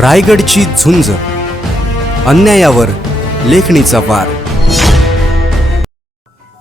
रायगडची झुंज. अन्यायावर लेखणीचा वार.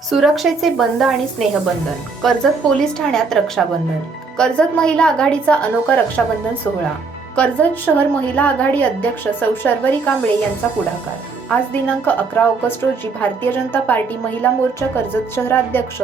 सुरक्षेचे बंद आणि स्नेहबंधन. कर्जत पोलीस ठाण्यात रक्षाबंधन. कर्जत महिला आघाडीचा अनोखा रक्षाबंधन सोहळा. कर्जत शहर महिला आघाडी अध्यक्ष सौ शर्वरी कांबळे यांचा पुढाकार. आज दिनांक अकरा ऑगस्ट रोजी भारतीय जनता पार्टी महिला मोर्चा कर्जत शहराध्यक्ष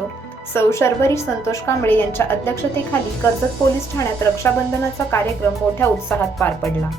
सौ शर्वरी संतोष कांबळे यांच्या अध्यक्षतेखाली कर्जत पोलीस ठाण्यात रक्षाबंधनाचा कार्यक्रम मोठ्या उत्साहात पार पडला.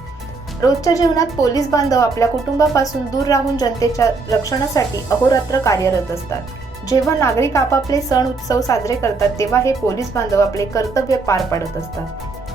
रोजच्या जीवनात पोलीस बांधव आपल्या कुटुंबापासून दूर राहून जनतेच्या रक्षणासाठी अहोरात्र कार्यरत असतात. जेव्हा नागरिक आपापले सण उत्सव साजरे करतात तेव्हा हे पोलीस बांधव आपले कर्तव्य पार पाडत असतात.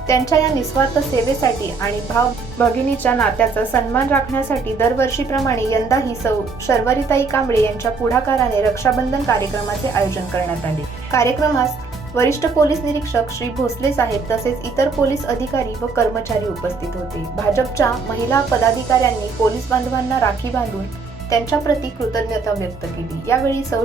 त्यांच्या या निस्वार्थ सेवेसाठी आणि भाव भगिनीच्या नात्याचा सन्मान राखण्यासाठी दरवर्षीप्रमाणे यंदाही सौ शर्वरीताई कांबळे यांच्या पुढाकाराने रक्षाबंधन कार्यक्रमाचे आयोजन करण्यात आले. कार्यक्रमास वरिष्ठ पोलीस निरीक्षक श्री भोसले साहेब तसेच इतर पोलीस अधिकारी व कर्मचारी उपस्थित होते. भाजपच्या महिला पदाधिकाऱ्यांनी पोलीस बांधवांना राखी बांधून त्यांच्या प्रती कृतज्ञता व्यक्त केली. यावेळी सौ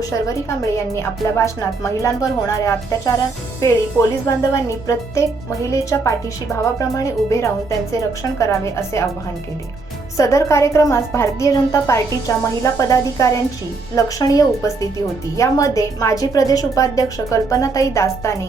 शर्वरी कांबळे यांनी आपल्या भाषणात महिलांवर होणाऱ्या अत्याचारावेळी पोलीस बांधवांनी प्रत्येक महिलेच्या पाठीशी भावाप्रमाणे उभे राहून त्यांचे रक्षण करावे असे आवाहन केले. सदर कार्यक्रमास भारतीय जनता पार्टीच्या महिला पदाधिकाऱ्यांची लक्षणीय उपस्थिती होती. यामध्ये माजी प्रदेश उपाध्यक्ष कल्पनाताई दास्ताने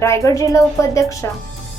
रायगड जिल्हा उपाध्यक्ष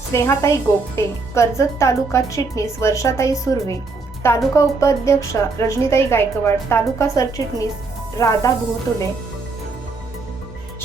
स्नेहाताई गोपटे कर्जत तालुका चिटणीस वर्षाताई सुर्वे तालुका उपाध्यक्ष रजनीताई गायकवाड तालुका सरचिटणीस राधा भोतुले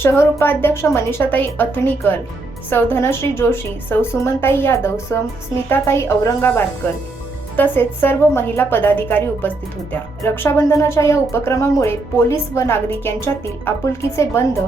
शहर उपाध्यक्ष मनीषाताई अथणीकर सौ धनश्री जोशी सौ सुमनताई यादव सौ स्मिताताई औरंगाबादकर तसेच सर्व महिला पदाधिकारी उपस्थित होत्या. रक्षाबंधनाच्या या उपक्रमामुळे पोलीस व नागरिक यांच्यातील आपुलकीचे बंध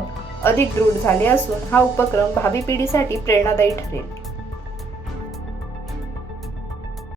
अधिक दृढ झाले असून हा उपक्रम भावी पिढीसाठी प्रेरणादायी ठरेल.